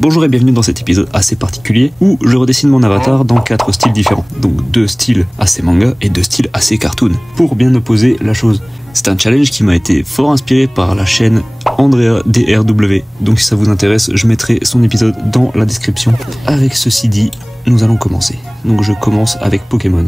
Bonjour et bienvenue dans cet épisode assez particulier où je redessine mon avatar dans quatre styles différents. Donc deux styles assez manga et deux styles assez cartoon. Pour bien opposer la chose. C'est un challenge qui m'a été fort inspiré par la chaîne Andrea DRW. Donc si ça vous intéresse, je mettrai son épisode dans la description. Avec ceci dit, nous allons commencer. Donc je commence avec Pokémon.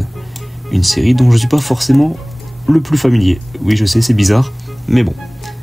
Une série dont je suis pas forcément le plus familier. Oui, je sais, c'est bizarre, mais bon,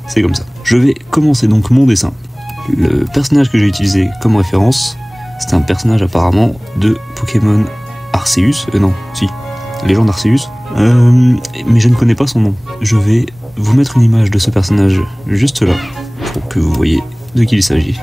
c'est comme ça. Je vais commencer donc mon dessin. Le personnage que j'ai utilisé comme référence, c'est un personnage apparemment de Pokémon Arceus. Euh, non, si, Légende Arceus. Euh, mais je ne connais pas son nom. Je vais vous mettre une image de ce personnage juste là, pour que vous voyez de qui il s'agit.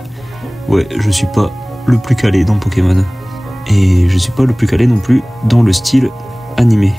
Ouais, je suis pas le plus calé dans Pokémon. Et je suis pas le plus calé non plus dans le style animé.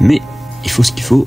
Mais il faut ce qu'il faut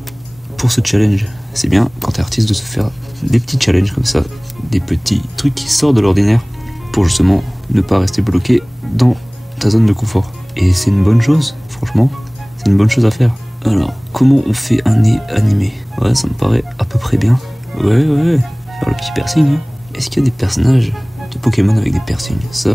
pour ce challenge. C'est bien quand t'es artiste de se faire des petits challenges comme ça, des petits trucs qui sortent de l'ordinaire pour justement ne pas rester bloqué dans ta zone de confort. Et c'est une bonne chose, franchement, c'est une bonne chose à faire. Alors, comment on fait un nez animé? Ouais, ça me paraît à peu près bien. Ouais, ouais, faire le petit piercing. hein. Est-ce qu'il y a des personnages de Pokémon avec des piercings? Ça,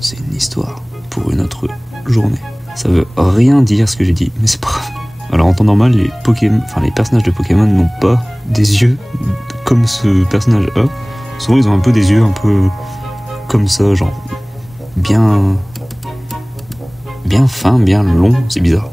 c'est une histoire pour une autre journée. Ça veut rien dire ce que j'ai dit, mais c'est pas grave. Alors en temps normal, les, Pokémon, enfin, les personnages de Pokémon n'ont pas des yeux comme ce personnage a. Souvent ils ont un peu des yeux un peu comme ça, genre bien bien fin, bien long, c'est bizarre.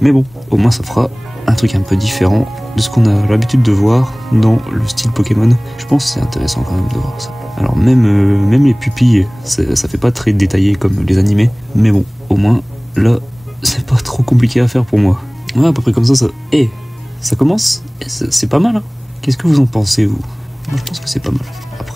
Mais bon, au moins ça fera un truc un peu différent de ce qu'on a l'habitude de voir dans le style Pokémon. Je pense que c'est intéressant quand même de voir ça. Alors même, euh, même les pupilles, ça fait pas très détaillé comme les animés, mais bon, au moins là, c'est pas trop compliqué à faire pour moi. Ouais, à peu près comme ça, ça. Eh, ça commence c'est c'est pas mal. hein. Qu'est-ce que vous en pensez, vous? Moi, je pense que c'est pas mal.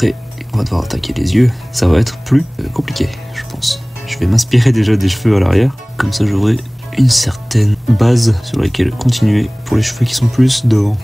Après, on va devoir attaquer les yeux. Ça va être plus euh, compliqué, je pense. Je vais m'inspirer déjà des cheveux à l'arrière. Comme ça, j'aurai une certaine base sur laquelle continuer pour les cheveux qui sont plus devant.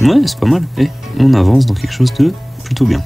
Ouais, c'est pas mal. Eh, on avance dans quelque chose de plutôt bien.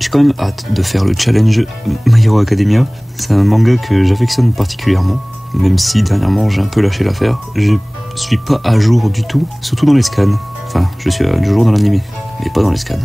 J'ai quand même hâte de faire le challenge My Hero Academia. C'est un manga que j'affectionne particulièrement, même si dernièrement j'ai un peu lâché l'affaire. Je suis pas à jour du tout, surtout dans les scans. Enfin, je suis à jour dans l'animé, mais pas dans les scans.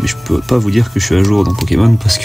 Mais je peux pas vous dire que je suis à jour dans Pokémon parce que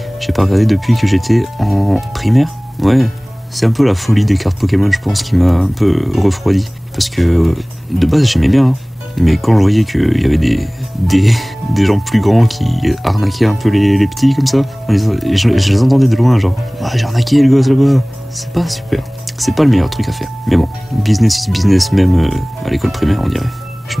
j'ai pas regardé depuis que j'étais en primaire. Ouais, c'est un peu la folie des cartes Pokémon, je pense, qui m'a un peu refroidi. Parce que de base, j'aimais bien. hein. Mais quand je voyais qu'il y avait des, des, des gens plus grands qui arnaquaient un peu les, les petits comme ça, je, je les entendais de loin, genre, ah, j'ai arnaqué le gosse là-bas. C'est pas super. C'est pas le meilleur truc à faire. Mais bon, business is business, même euh, à l'école primaire, on dirait. Je suis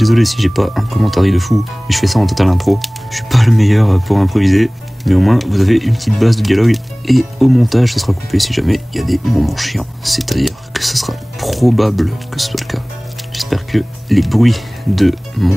désolé si j'ai pas un commentaire de fou, mais je fais ça en total impro. Je suis pas le meilleur pour improviser, mais au moins vous avez une petite base de dialogue. Et au montage, ça sera coupé si jamais il y a des moments chiants. C'est-à-dire que ce sera probable que ce soit le cas. J'espère que les bruits de mon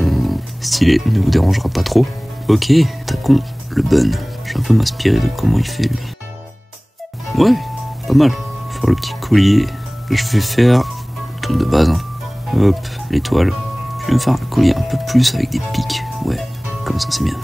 stylet ne vous dérangera pas trop. Ok, attaquons le bun. Je vais un peu m'inspirer de comment il fait lui. Ouais, pas mal. Faire le petit collier. Je vais faire truc de base. hein. Hop, l'étoile. Je vais me faire un collier un peu plus avec des pics. Ouais, comme ça c'est bien.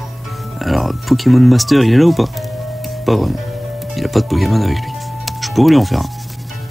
Alors, Pokémon Master, il est là ou pas? Pas vraiment. Il a pas de Pokémon avec lui. Je pourrais lui en faire un.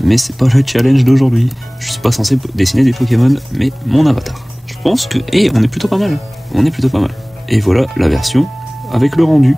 Mais c'est pas le challenge d'aujourd'hui. Je suis pas censé dessiner des Pokémon, mais mon avatar. Je pense que. Eh, on est plutôt pas mal. On est plutôt pas mal. Et voilà la version avec le rendu.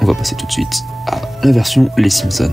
On va passer tout de suite à la version Les Simpsons.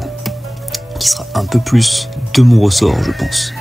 Qui sera un peu plus de mon ressort, je pense.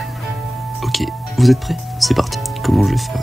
Ok, vous êtes prêts? C'est parti. Comment je vais faire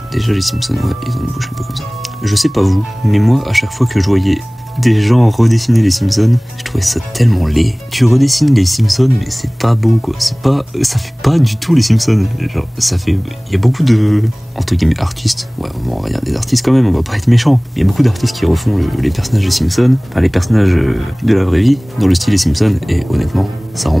Déjà, les Simpsons, ouais, ils ont une bouche un peu comme ça. Je sais pas vous, mais moi, à chaque fois que je voyais des gens redessiner les Simpsons, je trouvais ça tellement laid. Tu redessines les Simpsons, mais c'est pas beau, quoi. C'est pas, ça fait pas du tout les Simpsons. Genre, ça fait, il y a beaucoup de entre guillemets artistes. Ouais, on va dire des artistes quand même. On va pas être méchants. Il y a beaucoup d'artistes qui refont le- les personnages des Simpsons, enfin les personnages euh, de la vraie vie, dans le style des Simpsons. Et honnêtement, ça rend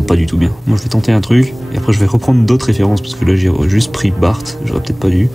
pas du tout bien. Moi, je vais tenter un truc, et après, je vais reprendre d'autres références parce que là, j'ai juste pris Bart. J'aurais peut-être pas dû.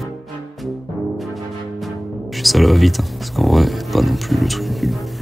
Je fais ça là vite, hein, parce qu'en vrai, pas non plus le truc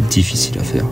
difficile à faire.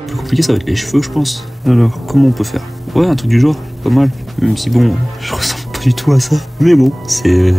Le plus compliqué, ça va être les cheveux, je pense. Alors, comment on peut faire? Ouais, un truc du genre, pas mal. Même si bon, je ressemble pas du tout à ça. Mais bon, c'est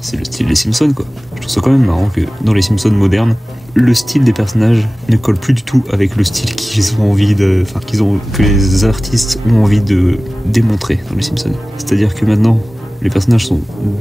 c'est le style des Simpsons, quoi. Je trouve ça quand même marrant que dans les Simpsons modernes, le style des personnages ne colle plus du tout avec le style qu'ils ont envie de, enfin qu'ils ont, que les artistes ont envie de démontrer dans les Simpsons. C'est-à-dire que maintenant, les personnages sont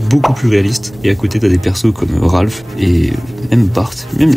beaucoup plus réalistes et à côté t'as des persos comme Ralph et même Bart, même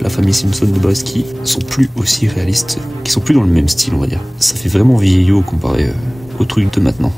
la famille Simpson de base qui sont plus aussi réalistes, qui sont plus dans le même style, on va dire. Ça fait vraiment vieillot comparé euh, au truc de maintenant.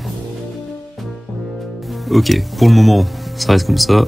Ok, pour le moment, ça reste comme ça.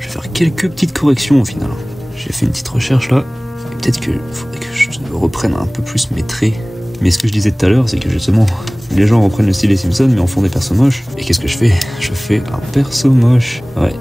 Je vais faire quelques petites corrections au final. J'ai fait une petite recherche là. Peut-être qu'il faudrait que je reprenne un peu plus mes traits. Mais ce que je disais tout à l'heure, c'est que justement, les gens reprennent le style des Simpsons, mais en font des persos moches. Et qu'est-ce que je fais? Je fais un perso moche. Ouais.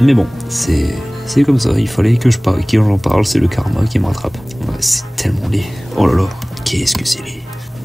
Mais bon, c'est. C'est comme ça, il fallait que je parle, que j'en parle, c'est le karma qui me rattrape. Ouais, c'est tellement laid. Oh là là, qu'est-ce que c'est laid.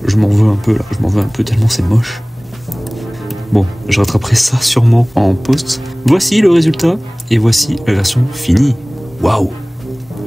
Je m'en veux un peu là, je m'en veux un peu tellement c'est moche. Bon, je rattraperai ça sûrement en post. Voici le résultat et voici la version finie. Waouh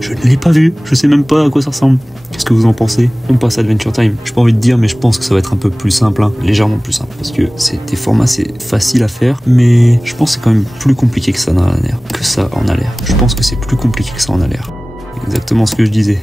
Je ne l'ai pas vu, je sais même pas à quoi ça ressemble. Qu'est-ce que vous en pensez? On passe à Adventure Time. J'ai pas envie de dire, mais je pense que ça va être un peu plus simple, hein. légèrement plus simple, parce que c'est des formats, c'est facile à faire, mais je pense que c'est quand même plus compliqué que ça en a l'air. Que ça en a. Je pense que c'est plus compliqué que ça en a l'air. Exactement ce que je disais.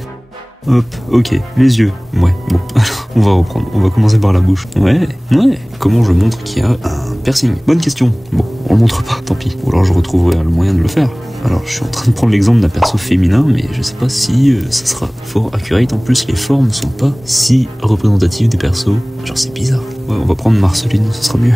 Hop, ok, les yeux. Ouais, bon, alors, on va reprendre. On va commencer par la bouche. Ouais, ouais. Comment je montre qu'il y a un piercing? Bonne question. Bon, on le montre pas, tant pis. Ou alors je retrouverai le moyen de le faire. Alors, je suis en train de prendre l'exemple d'un perso féminin, mais je sais pas si euh, ça sera fort accurate. En plus, les formes sont pas si représentatives des persos. Genre, c'est bizarre. Ouais, on va prendre Marceline, ce sera mieux.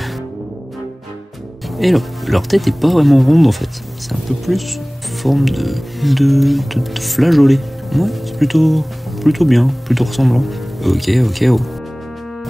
Et leur, leur tête est pas vraiment ronde en fait. C'est un peu plus forme de, de, de, de flageolet. Ouais, c'est plutôt, plutôt bien, plutôt ressemblant. Ok, ok, oh.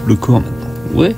Le corps maintenant. Ouais.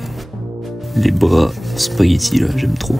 Les bras spaghetti là, j'aime trop.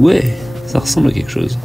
Ouais, ça ressemble à quelque chose.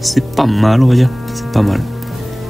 C'est pas mal, on va dire. C'est pas mal.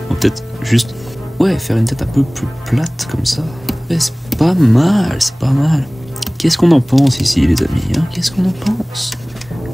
On peut-être juste, ouais, faire une tête un peu plus plate comme ça. Ouais, c'est pas mal, c'est pas mal. Qu'est-ce qu'on en pense ici, les amis hein? Qu'est-ce qu'on en pense?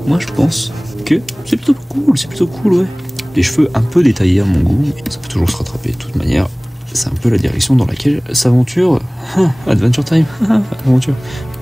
Moi, je pense que c'est plutôt cool, c'est plutôt cool, ouais. Les cheveux un peu détaillés à mon goût, ça peut toujours se rattraper de toute manière. C'est un peu la direction dans laquelle s'aventure ah, Adventure Time. aventure.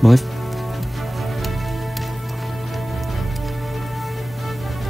Bref.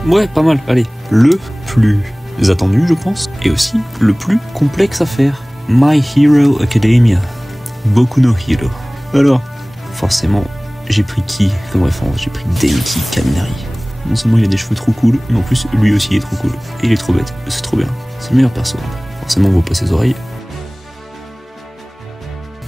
Ouais, pas mal. Allez, le plus attendu, je pense, et aussi le plus complexe à faire. My Hero Academia. Boku no Hero. Alors, forcément, j'ai pris qui comme référence? J'ai pris Denki Kaminari. Non seulement il a des cheveux trop cool, mais en plus lui aussi il est trop cool. Et il est trop bête, c'est trop bien. C'est le meilleur perso. Forcément on voit pas ses oreilles.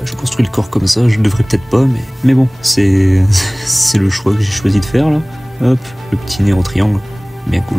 Je construis le corps comme ça, je ne devrais peut-être pas, mais, mais bon, c'est c'est le choix que j'ai choisi de faire là. Hop, le petit nez en triangle, bien cool.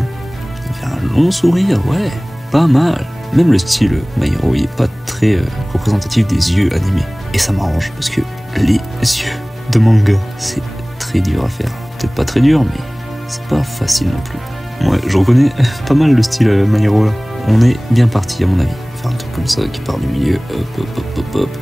Ça fait un long sourire, ouais, pas mal. Même le style My Hero, il est pas très euh, représentatif des yeux animés. Et ça m'arrange, parce que les yeux de manga, c'est très dur à faire. Peut-être pas très dur, mais c'est pas facile non plus. Ouais, je reconnais pas mal le style euh, My Hero là. On est bien parti à mon avis. Faire un truc comme ça qui part du milieu. Hop, hop, hop, hop, hop.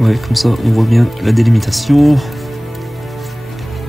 Ouais, comme ça on voit bien la délimitation.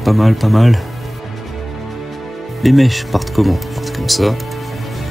Pas mal, pas mal. Les mèches partent comment? Partent comme ça.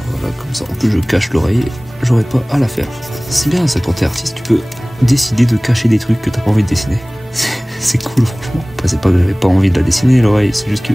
Voilà, comme ça. En plus, je cache l'oreille. J'aurais pas à la faire. C'est bien ça quand t'es artiste. Tu peux décider de cacher des trucs que t'as pas envie de dessiner. C'est cool, franchement. C'est pas que j'avais pas envie de la dessiner, l'oreille. C'est juste que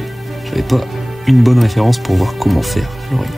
j'avais pas une bonne référence pour voir comment faire l'oreille.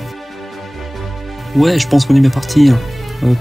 Ouais, je pense qu'on est bien parti. hein. Hop.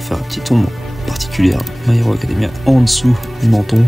Faire un petit ombre particulière. My Academia en dessous du menton.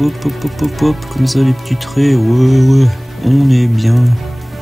Hop, hop, hop, hop, hop. Comme ça, les petits traits. Ouais, ouais. On est bien.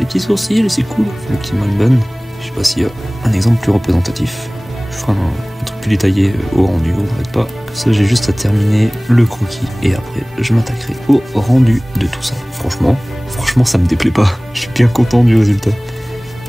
Les petits sourcils, c'est cool. Le petit man bun. Je sais pas s'il y a un exemple plus représentatif. Je ferai un, truc plus détaillé euh, au rendu, on n'arrête pas. Comme ça, j'ai juste à terminer le croquis et après, je m'attaquerai au rendu de tout ça. Franchement, franchement, ça me déplaît pas. Je suis bien content du résultat.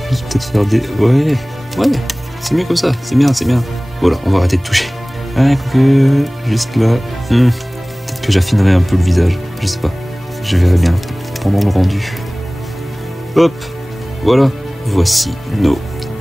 Juste peut-être faire des. Ouais, ouais, c'est mieux comme ça, c'est bien, c'est bien. Voilà, on va arrêter de toucher. Ah, que juste là. Hmm. Que j'affinerai un peu le visage, je sais pas. Je verrai bien pendant le rendu. Hop, voilà. Voici nos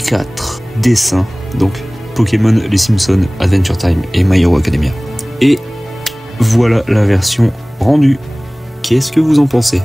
quatre dessins. Donc, Pokémon, les Simpsons, Adventure Time et My Hero Academia. Et voilà la version rendue. Qu'est-ce que vous en pensez?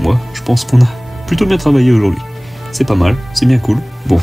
Moi, je pense qu'on a plutôt bien travaillé aujourd'hui. C'est pas mal, c'est bien cool. Bon,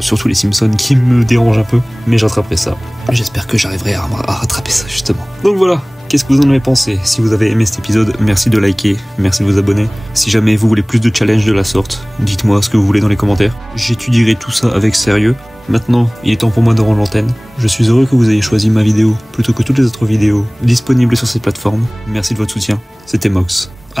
surtout les Simpsons qui me dérangent un peu, mais j'attraperai ça. J'espère que j'arriverai à rattraper ça justement. Donc voilà, qu'est-ce que vous en avez pensé Si vous avez aimé cet épisode, merci de liker, merci de vous abonner. Si jamais vous voulez plus de challenges de la sorte, dites-moi ce que vous voulez dans les commentaires. J'étudierai tout ça avec sérieux. Maintenant, il est temps pour moi de rendre l'antenne. Je suis heureux que vous ayez choisi ma vidéo plutôt que toutes les autres vidéos disponibles sur cette plateforme. Merci de votre soutien. C'était Mox. À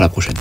la prochaine.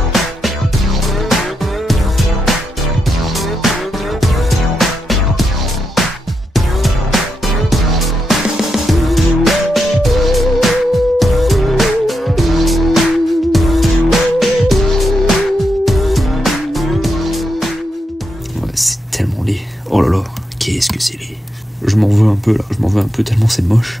Je m'en veux un peu tellement c'est moche.